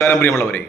നമസ്കാരം പ്രിയമുള്ളവരെ.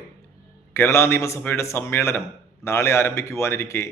കേരള നിയമസഭയുടെ സമ്മേളനം നാളെ ആരംഭിക്കുവാനിരിക്കെ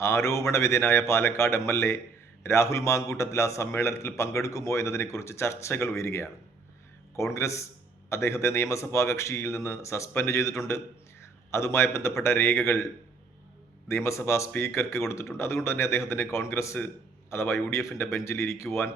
ആരോപണവിധേയനായ Palakkad M L A Rahul Mankoottathil ആ സമ്മേളനത്തിൽ പങ്കെടുക്കുമോ എന്നതിനെക്കുറിച്ച് ചർച്ചകൾ ഉയരുകയാണ്. കോൺഗ്രസ് അദ്ദേഹത്തെ നിയമസഭാ കക്ഷിയിൽ നിന്ന് സസ്പെൻഡ് ചെയ്തിട്ടുണ്ട്. അതുമായി ബന്ധപ്പെട്ട രേഖകൾ നിയമസഭാ സ്പീക്കർക്ക് കൊടുത്തിട്ടുണ്ട്. അതുകൊണ്ട് തന്നെ അദ്ദേഹത്തിന് കോൺഗ്രസ് അഥവാ യു ഡി എഫിന്റെ ബെഞ്ചിൽ ഇരിക്കുവാൻ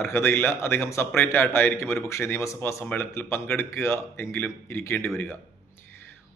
അർഹതയില്ല. അദ്ദേഹം സെപ്പറേറ്റ് ആയിട്ടായിരിക്കും ഒരുപക്ഷെ നിയമസഭാ സമ്മേളനത്തിൽ പങ്കെടുക്കുക എങ്കിലും ഇരിക്കേണ്ടി വരിക.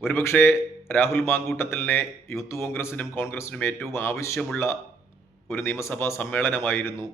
ഒരുപക്ഷെ രാഹുൽ മാങ്കൂട്ടത്തിലിനെ യൂത്ത് കോൺഗ്രസിനും കോൺഗ്രസിനും ഏറ്റവും ആവശ്യമുള്ള ഒരു നിയമസഭാ സമ്മേളനമായിരുന്നു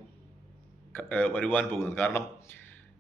വരുവാൻ പോകുന്നത്. കാരണം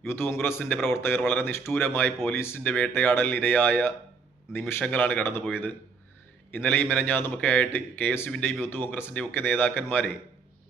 യൂത്ത് കോൺഗ്രസിന്റെ പ്രവർത്തകർ വളരെ നിഷ്ഠൂരമായി പോലീസിന്റെ വേട്ടയാടലിന് ഇരയായ നിമിഷങ്ങളാണ് കടന്നുപോയത്. ഇന്നലെയും മെനഞ്ഞാന്നുമൊക്കെ ആയിട്ട് കെ എസ് യുവിന്റെയും യൂത്ത് കോൺഗ്രസിന്റെയും ഒക്കെ നേതാക്കന്മാരെ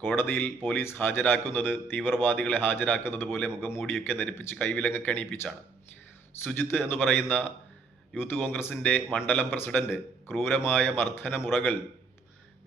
കോടതിയിൽ പോലീസ് ഹാജരാക്കുന്നത് തീവ്രവാദികളെ ഹാജരാക്കുന്നത് പോലെ മുഖംമൂടിയൊക്കെ ധരിപ്പിച്ച് കൈവിലങ്ങൊക്കെ അണിയിപ്പിച്ചാണ് സുജിത്ത് എന്ന് പറയുന്ന യൂത്ത് കോൺഗ്രസിന്റെ മണ്ഡലം പ്രസിഡന്റ് ക്രൂരമായ മർദ്ദന മുറകൾ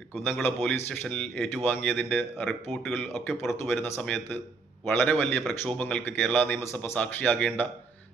കുന്നംകുളം പോലീസ് സ്റ്റേഷനിൽ ഏറ്റുവാങ്ങിയതിന്റെ റിപ്പോർട്ടുകൾ ഒക്കെ പുറത്തു വരുന്ന സമയത്ത് വളരെ വലിയ പ്രക്ഷോഭങ്ങൾക്ക് കേരള നിയമസഭ സാക്ഷിയാകേണ്ട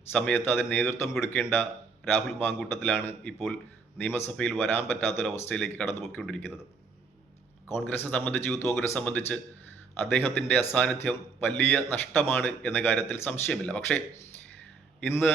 സമയത്ത് അതിന് നേതൃത്വം കൊടുക്കേണ്ട രാഹുൽ മാങ്കൂട്ടത്തിലാണ് ഇപ്പോൾ നിയമസഭയിൽ വരാൻ പറ്റാത്തൊരവസ്ഥയിലേക്ക് കടന്നു പോയിക്കൊണ്ടിരിക്കുന്നത് കോൺഗ്രസ് സംബന്ധിച്ച് യൂത്ത് കോൺഗ്രസ് സംബന്ധിച്ച് അദ്ദേഹത്തിന്റെ അസാന്നിധ്യം വലിയ നഷ്ടമാണ് എന്ന കാര്യത്തിൽ സംശയമില്ല. പക്ഷേ ഇന്ന്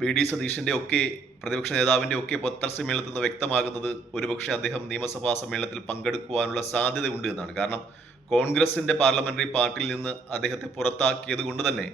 വി ഡി സതീഷിന്റെ ഒക്കെ പ്രതിപക്ഷ നേതാവിന്റെ ഒക്കെ പത്രസമ്മേളനത്തിൽ നിന്ന് വ്യക്തമാകുന്നത് ഒരുപക്ഷെ അദ്ദേഹം നിയമസഭാ സമ്മേളനത്തിൽ പങ്കെടുക്കുവാനുള്ള സാധ്യതയുണ്ട് എന്നാണ്. കാരണം കോൺഗ്രസിന്റെ പാർലമെന്ററി പാർട്ടിയിൽ നിന്ന് അദ്ദേഹത്തെ പുറത്താക്കിയത് കൊണ്ട് തന്നെ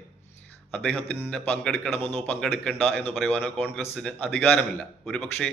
അദ്ദേഹത്തിന് പങ്കെടുക്കണമെന്നോ പങ്കെടുക്കണ്ട എന്ന് പറയുവാനോ കോൺഗ്രസ്സിന് അധികാരമില്ല. ഒരുപക്ഷെ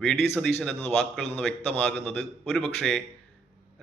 വി ഡി സതീശൻ എന്ന വാക്കുകളിൽ നിന്ന് വ്യക്തമാകുന്നത് ഒരുപക്ഷെ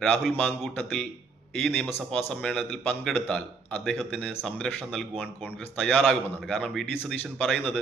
രാഹുൽ മാങ്കൂട്ടത്തിൽ ഈ നിയമസഭാ സമ്മേളനത്തിൽ പങ്കെടുത്താൽ അദ്ദേഹത്തിന് സംരക്ഷണം നൽകുവാൻ കോൺഗ്രസ് തയ്യാറാകുമെന്നാണ്. കാരണം വി. ഡി. സതീശൻ പറയുന്നത്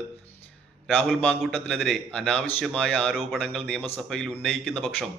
രാഹുൽ മാങ്കൂട്ടത്തിനെതിരെ അനാവശ്യമായ ആരോപണങ്ങൾ നിയമസഭയിൽ ഉന്നയിക്കുന്ന പക്ഷം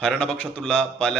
ഭരണപക്ഷത്തുള്ള പല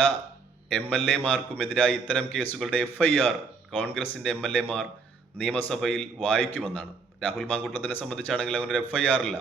എം എൽ എമാർക്കുമെതിരായി ഇത്തരം കേസുകളുടെ എഫ് ഐ ആർ കോൺഗ്രസിന്റെ എം എൽ എമാർ നിയമസഭയിൽ വായിക്കുമെന്നാണ്. രാഹുൽ മാങ്കൂട്ടത്തിനെ സംബന്ധിച്ചാണെങ്കിൽ അങ്ങനെ ഒരു എഫ് ഐ ആർ ഇല്ല.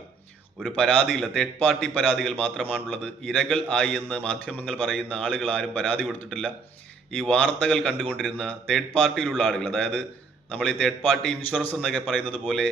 ഒരു പരാതിയില്ല. തേർഡ് പാർട്ടി പരാതികൾ മാത്രമാണുള്ളത്. ഇരകൾ ആയി എന്ന് മാധ്യമങ്ങൾ പറയുന്ന ആളുകൾ ആരും പരാതി കൊടുത്തിട്ടില്ല. ഈ വാർത്തകൾ കണ്ടുകൊണ്ടിരുന്ന തേർഡ് പാർട്ടിയിലുള്ള ആളുകൾ അതായത് നമ്മൾ ഈ തേർഡ് പാർട്ടി ഇൻഷുറൻസ് എന്നൊക്കെ പറയുന്നത് പോലെ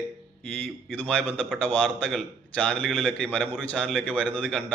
ഈ ഇതുമായി ബന്ധപ്പെട്ട വാർത്തകൾ ചാനലുകളിലൊക്കെ മരമുറി ചാനലിലൊക്കെ വരുന്നത് കണ്ട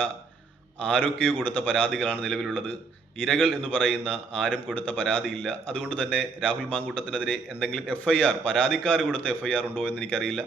ആരൊക്കെയോ കൊടുത്ത പരാതികളാണ് നിലവിലുള്ളത്. ഇരകൾ എന്ന് പറയുന്ന ആരും കൊടുത്ത പരാതിയില്ല. അതുകൊണ്ട് തന്നെ രാഹുൽ മാങ്കൂട്ടത്തിനെതിരെ എന്തെങ്കിലും എഫ് ഐ ആർ പരാതിക്കാർ കൊടുത്ത എഫ് ഐ ആർ ഉണ്ടോ എന്ന് എനിക്കറിയില്ല.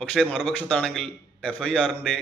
പക്ഷേ മറുപക്ഷത്താണെങ്കിൽ എഫ് ഐ ആറിന്റെ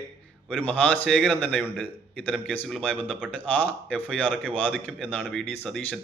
ഒരു മഹാശേഖരം തന്നെയുണ്ട്. ഇത്തരം കേസുകളുമായി ബന്ധപ്പെട്ട് ആ എഫ് ഐ വാദിക്കും എന്നാണ് വി ഡി സതീശൻ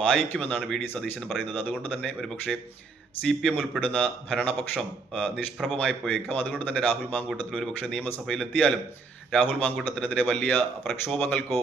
വായിക്കുമെന്നാണ് വി ഡി സതീശൻ പറയുന്നത്. അതുകൊണ്ട് തന്നെ ഒരുപക്ഷെ സി പി എം ഉൾപ്പെടുന്ന ഭരണപക്ഷം നിഷ്പ്രഭമായി പോയേക്കാം. അതുകൊണ്ട് തന്നെ രാഹുൽ മാങ്കൂട്ടത്തിൽ ഒരുപക്ഷെ നിയമസഭയിൽ എത്തിയാലും രാഹുൽ മാങ്കൂട്ടത്തിനെതിരെ വലിയ പ്രക്ഷോഭങ്ങൾക്കോ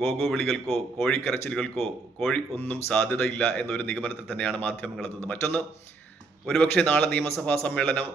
ഗോഗോ വിളികൾക്കോ കോഴിക്കരച്ചിലുകൾക്കോ കോഴി ഒന്നും സാധ്യതയില്ല എന്നൊരു നിഗമനത്തിൽ തന്നെയാണ് മാധ്യമങ്ങൾ എത്തുന്നത്. മറ്റൊന്ന് ഒരുപക്ഷെ നാളെ നിയമസഭാ സമ്മേളനം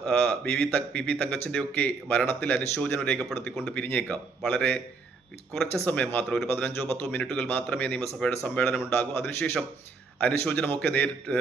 ബി വി തങ് പി പി തങ്കച്ചന്റെ ഒക്കെ മരണത്തിൽ അനുശോചനം രേഖപ്പെടുത്തിക്കൊണ്ട് പിരിഞ്ഞേക്കാം. വളരെ കുറച്ച് സമയം മാത്രം ഒരു പതിനഞ്ചോ പത്തോ മിനിറ്റുകൾ മാത്രമേ നിയമസഭയുടെ സമ്മേളനം ഉണ്ടാകൂ അതിനുശേഷം അനുശോചനമൊക്കെ നേരിട്ട്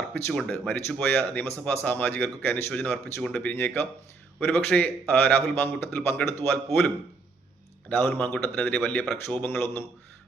അർപ്പിച്ചുകൊണ്ട് മരിച്ചുപോയ നിയമസഭാ സാമാജികർക്കൊക്കെ അനുശോചനം അർപ്പിച്ചുകൊണ്ട് പിരിഞ്ഞേക്കാം. ഒരുപക്ഷെ രാഹുൽ മാങ്കൂട്ടത്തിൽ പങ്കെടുത്തുവാൽ പോലും രാഹുൽ മാങ്കൂട്ടത്തിനെതിരെ വലിയ പ്രക്ഷോഭങ്ങളൊന്നും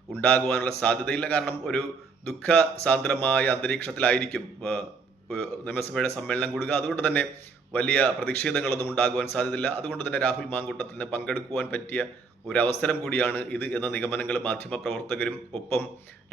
ഉണ്ടാകുവാനുള്ള സാധ്യതയില്ല. കാരണം ഒരു ദുഃഖ സാന്ദ്രമായ അന്തരീക്ഷത്തിലായിരിക്കും നിയമസഭയുടെ സമ്മേളനം കൂടുക. അതുകൊണ്ട് തന്നെ വലിയ പ്രതിഷേധങ്ങളൊന്നും ഉണ്ടാകുവാൻ സാധ്യതയില്ല. അതുകൊണ്ട് തന്നെ രാഹുൽ മാങ്കൂട്ടത്തിന് പങ്കെടുക്കുവാൻ പറ്റിയ ഒരു അവസരം കൂടിയാണ് ഇത് എന്ന നിഗമനങ്ങൾ മാധ്യമ പ്രവർത്തകരും ഒപ്പം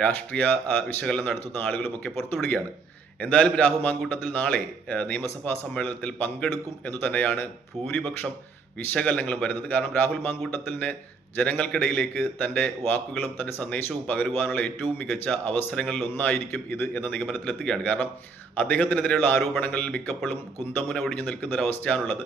രാഷ്ട്രീയ വിശകലനം നടത്തുന്ന ആളുകളും ഒക്കെ പുറത്തുവിടുകയാണ് എന്തായാലും രാഹുൽ മാങ്കൂട്ടത്തിൽ നാളെ നിയമസഭാ സമ്മേളനത്തിൽ പങ്കെടുക്കും എന്ന് തന്നെയാണ് ഭൂരിപക്ഷം വിശകലനങ്ങളും വരുന്നത്. കാരണം രാഹുൽ മാങ്കൂട്ടത്തിന് ജനങ്ങൾക്കിടയിലേക്ക് തന്റെ വാക്കുകളും തന്റെ സന്ദേശവും പകരുവാനുള്ള ഏറ്റവും മികച്ച അവസരങ്ങളിൽ ഒന്നായിരിക്കും ഇത് എന്ന നിഗമനത്തിലെത്തുകയാണ്. കാരണം അദ്ദേഹത്തിനെതിരെയുള്ള ആരോപണങ്ങളിൽ മിക്കപ്പോഴും കുന്തമുന ഒഴിഞ്ഞു നിൽക്കുന്ന ഒരു അവസ്ഥയാണുള്ളത്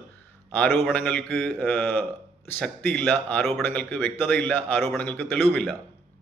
ആരോപണങ്ങൾക്ക് ശക്തിയില്ല ആരോപണങ്ങൾക്ക് വ്യക്തതയില്ല ആരോപണങ്ങൾക്ക് തെളിവുമില്ല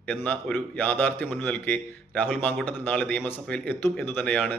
എന്ന ഒരു യാഥാർത്ഥ്യം മുന്നിൽ നിൽക്കെ രാഹുൽ മാങ്കൂട്ടത്തിൽ നാളെ നിയമസഭയിൽ എത്തും എന്ന് തന്നെയാണ്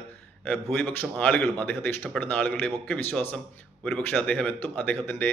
ഭൂരിപക്ഷം ആളുകളും അദ്ദേഹത്തെ ഇഷ്ടപ്പെടുന്ന ആളുകളുടെയും ഒക്കെ വിശ്വാസം ഒരുപക്ഷെ അദ്ദേഹം എത്തും. അദ്ദേഹത്തിന്റെ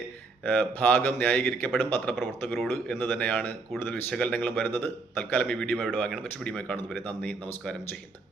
ഭാഗം ന്യായീകരിക്കപ്പെടും പത്രപ്രവർത്തകരോട് എന്ന് തന്നെയാണ് കൂടുതൽ വിശകലനങ്ങളും വരുന്നത്. തൽക്കാലം ഈ വീഡിയോ ഇവിടെ വാങ്ങണം. മറ്റു വീഡിയോ കാണുന്നവരെ നന്ദി നമസ്കാരം ജയ് ഹിന്ദ്.